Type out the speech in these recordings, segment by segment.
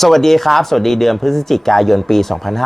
สวัสดีครับ สวัสดีเดือนพฤศจิกายนปี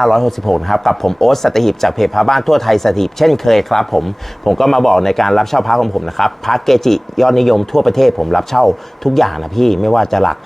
2566 นะครับ กับผมโอ๊ตสัตหิบจากเพจพระบ้านทั่วไทยสัตหิบเช่นเคยครับผม ผมก็มาบอกในการรับเช่าพระของผมนะครับพระเกจิยอดนิยมทั่วประเทศผมรับเช่าทุกอย่างนะพี่ไม่ว่าจะหลัก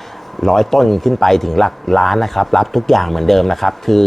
ร้อยต้นขึ้นไปถึงหลักล้านนะครับ รับทุกอย่างเหมือนเดิมนะครับ คือ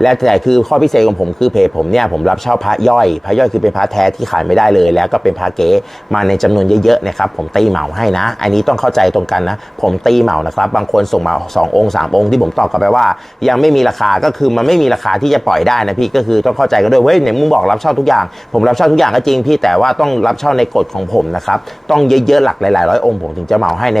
และแต่คือข้อพิเศษของผมคือเพจผมเนี่ยผมรับเช่าพระย่อยพระย่อยคือเป็นพระแท้ที่ขายไม่ได้เลย แล้วก็เป็นพระเก๋มาในจำนวนเยอะๆนะครับ ผมตีเหมาให้นะ อันนี้ต้องเข้าใจตรงกันนะ ผมตีเหมานะครับ บางคนส่งมา 2 องค์ 3 องค์ที่ผมตอบกลับไปว่า ยังไม่มีราคาก็คือมันไม่มีราคาที่จะปล่อยได้นะพี่ก็คือต้องเข้าใจกันด้วยเฮ้ยเนี่ยมึงบอกรับเช่าทุกอย่าง ผมรับเช่าทุกอย่างก็จริงพี่แต่ว่าต้องรับเช่าในกฎของผมนะครับต้องเยอะๆหลักหลายๆร้อยองค์ผมถึงจะเหมาให้ใน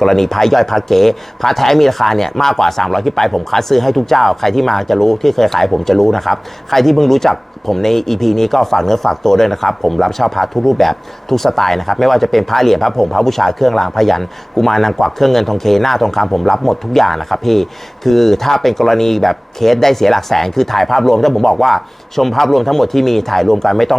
กรณีพระย่อยพระเก๋พระแท้มีราคาเนี่ยมากกว่า 300ขึ้นไปผมคัดซื้อให้ทุกเจ้า ใครที่มาจะรู้ที่เคยขายผมจะรู้นะครับ ใครที่เพิ่งรู้จัก ผมใน EP นี้ก็ฝากเนื้อฝากตัวด้วยนะครับ ผมรับเช่าพระทุกรูปแบบทุกสไตล์นะครับ ไม่ว่าจะเป็นพระเหรียญพระผงพระบูชาเครื่องรางพยันกุมารนางกวักเครื่องเงินทองเคหน้าทองคำผมรับหมดทุกอย่างนะครับพี่คือถ้าเป็นกรณีแบบเคสได้เสียหลักแสนคือถ่ายภาพรวมถ้าผมบอกว่าชมภาพรวมทั้งหมดที่มีถ่ายรวมกันไม่ต้อ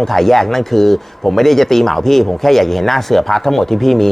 งถ่ายแยกนั่นคือ ผมไม่ได้จะตีเหมาพี่ ผมแค่อยากจะเห็นหน้าเสือพัดทั้งหมดที่พี่มี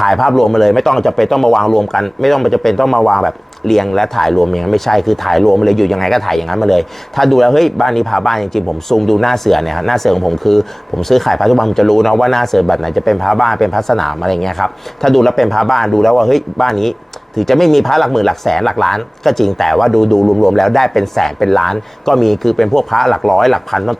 ถ่ายภาพรวมมาเลย ไม่ต้องจะเป็นต้องมาวางรวมกัน ไม่ต้องจะเป็นต้องมาวางแบบเรียงและถ่ายรวมอย่างนั้นไม่ใช่คือถ่ายรวมมาเลยอยู่ยังไงก็ถ่ายอย่างนั้นมาเลย ถ้าดูแล้วเฮ้ยบ้านนี้พาบ้านจริงๆผมซูมดูหน้าเสือเนี่ยหน้าเสือของผมคือ ผมซื้อขายพระทุกวันผมจะรู้นะว่าหน้าเสือแบบไหนจะเป็นพระบ้านเป็นพระสนามอะไรเงี้ยครับถ้าดูแล้วเป็นพระบ้านดูแล้วว่าเฮ้ยบ้านนี้ ถึงจะไม่มีพระหลักหมื่นหลักแสนหลักล้าน ก็จริงแต่ว่าดูดูรวมๆแล้วได้เป็นแสนเป็นล้าน ก็มีคือเป็นพวกพระหลักร้อยหลักพันต้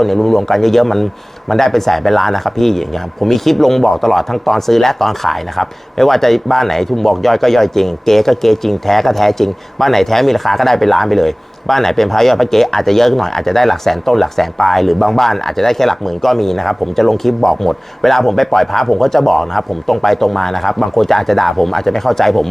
นๆเนี่ยรวมๆกันเยอะๆมันมันได้เป็นแสนเป็นล้านนะครับพี่อย่างเงี้ยผมมีคลิปลงบอกตลอดทั้งตอนซื้อและตอนขายนะครับไม่ว่าจะบ้านไหนทุ่มบอกย่อยก็ย่อยจริงเก๊ก็เก๊จริงแท้ก็แท้จริง บ้านไหนแท้มีราคาก็ได้เป็นล้านไปเลย บ้านไหนเป็นพระยอดพระเก๊อาจจะเยอะหน่อยอาจจะได้หลักแสนต้นหลักแสนปลายหรือบางบ้านอาจจะได้แค่หลักหมื่นก็มีนะครับผมจะลงคลิปบอกหมด เวลาผมไปปล่อยพระผมก็จะบอกนะครับผมตรงไปตรงมานะครับบางคนจะอาจจะด่าผมอาจจะไม่เข้าใจผม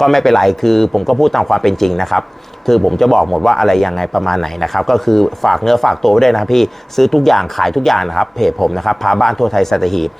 ก็ไม่เป็นไรคือผมก็พูดตามความเป็นจริงนะครับ คือผมจะบอกหมดว่าอะไรยังไงประมาณไหนนะครับ ก็คือฝากเนื้อฝากตัวไว้ด้วยนะพี่ซื้อทุกอย่างขายทุกอย่างนะครับเพจผมนะครับพาบ้านทั่วไทยสัตหีบ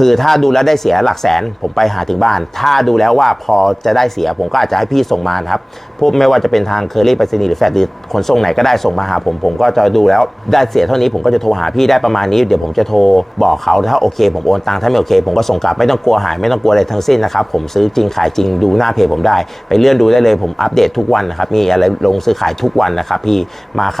คือถ้าดูแล้วได้เสียหลักแสนผมไปหาถึงบ้าน ถ้าดูแล้วว่าพอจะได้เสียผมก็อาจจะให้พี่ส่งมาครับพวกไม่ว่าจะเป็นทางเคอรี่ไปรษณีย์หรือแฟลตหรือขนส่งไหนก็ได้ส่งมาหาผมผมก็จะดูแล้วได้เสียเท่านี้ผมก็จะโทรหาพี่ได้ประมาณนี้เดี๋ยวผมจะโทรบอกเขาถ้าโอเค ผมโอนตังค์ถ้าไม่โอเค ผมก็ส่งกลับไม่ต้องกลัวหายไม่ต้องกลัวอะไรทั้งสิ้นนะครับผมซื้อจริงขายจริงดูหน้าเพจผมได้ ไปเลื่อนดูได้เลยผมอัปเดตทุกวันนะครับมีอะไรลงซื้อขายทุกวันนะครับพี่มาข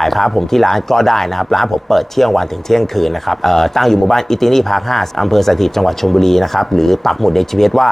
ายพระผมที่ร้านก็ได้นะครับร้านผมเปิดเที่ยงวันถึงเที่ยงคืนนะครับเอ่อตั้งอยู่หมู่บ้านอิตินีพาร์คห้าอำเภอสถิตจังงหวัดชลบุรีนะครับหรือปักหมุดในชีวิตว่า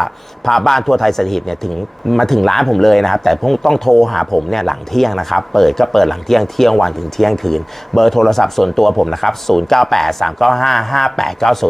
พาบ้านทั่วไทยสถิตเนี่ยถึงมาถึงร้านผมเลยนะครับ แต่ต้องต้องโทรหาผมเนี่ยหลังเที่ยงนะครับ เปิดก็เปิดหลังเที่ยงเที่ยงวันถึงเที่ยงคืน เบอร์โทรศัพท์ส่วนตัวผมนะครับ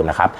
0983955890 นะครับ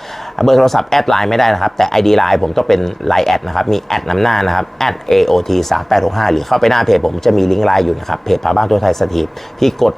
เบอร์โทรศัพท์แอดไลน์ไม่ได้นะครับ แต่ ID ไลน์ผมต้องเป็นไลน์แอดนะครับมีแอดนำหน้านะครับแอด AOT 3865หรือเข้าไปหน้าเพจผมจะมีลิงก์ไลน์อยู่นะครับเพจพาบ้านทั่วไทยสถิตที่กด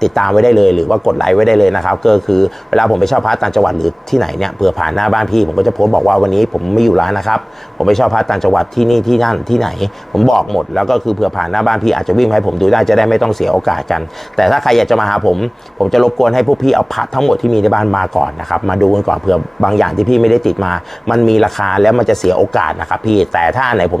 ติดตามไว้ได้เลย หรือว่ากดไลค์ไว้ได้เลยนะครับก็คือเวลาผมไปเช่าพระต่างจังหวัดหรือที่ไหนเนี่ยเผื่อผ่านหน้าบ้านพี่ผมก็จะโพสต์บอกว่าวันนี้ผมไม่อยู่ร้านนะครับผมไปเช่าพระต่างจังหวัดที่นี่ที่นั่นที่ไหน ผมบอกหมด แล้วก็คือเผื่อผ่านหน้าบ้านพี่อาจจะวิ่งให้ผมดูได้จะได้ไม่ต้องเสียโอกาสกัน แต่ถ้าใครอยากจะมาหาผม ผมจะรบกวนให้พวกพี่เอาพระทั้งหมดที่มีในบ้านมาก่อนนะครับมาดูกันก่อนเผื่อบางอย่างที่พี่ไม่ได้ติดมา มันมีราคาแล้วมันจะเสียโอกาสนะครับพี่แต่ถ้านไหนผม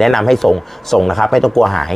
แนะนำให้ส่งส่งนะครับไม่ต้องกลัวหาย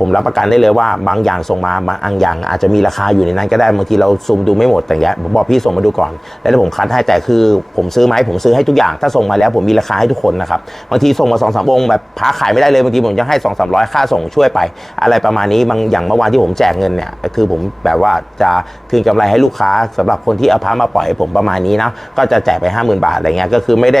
ผมรับประกันได้เลยว่าบางอย่างส่งมาบางอย่างอาจจะมีราคาอยู่ในนั้นก็ได้บางทีเราซูมดูไม่หมดแต่อย่างเงี้ยผมบอกพี่ส่งมาดูก่อน แล้วผมคัดให้แต่คือผมซื้อไหมผมซื้อให้ทุกอย่าง ถ้าส่งมาแล้วผมมีราคาให้ทุกคนนะครับบางทีส่งมาสองสามองค์แบบพาขายไม่ได้เลยบางทีผมจะให้สองสามร้อยค่าส่งช่วยไป อะไรประมาณนี้บางอย่างเมื่อวานที่ผมแจกเงินเนี่ยคือผมแบบว่าจะคืนกำไรให้ลูกค้าสำหรับคนที่เอาพามาปล่อยให้ผมประมาณนี้นะก็จะแจกไปห้าหมื่นบาทอะไรเงี้ยก็คือไม่ได้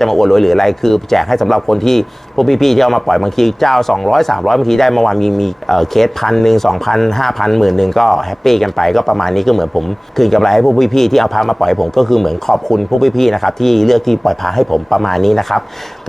จะมาอวดรวยหรืออะไรคือแจกให้สำหรับคนที่พวกพี่ๆที่เอามาปล่อยบางทีเจ้า 200 300บางทีได้เมื่อวานมีมีเอ่อเคสพันหนึ่งสองพันห้าพันหมื่นหนึ่งก็แฮปปี้กันไปก็ประมาณนี้ก็เหมือนผมคืนกำไรให้พวกพี่ๆที่เอาพามาปล่อยผมก็คือเหมือนขอบคุณพวกพี่ๆนะครับที่เลือกที่ปล่อยพาให้ผมประมาณนี้นะครับ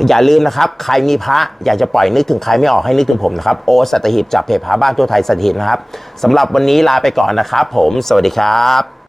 อย่าลืมนะครับใครมีพระอยากจะปล่อยนึกถึงใครไม่ออกให้นึกถึงผมนะครับโอสัตหิบจากเพจพาบ้านทั่วไทยสัตหิบนะครับสำหรับวันนี้ลาไปก่อนนะครับ ผมสวัสดีครับ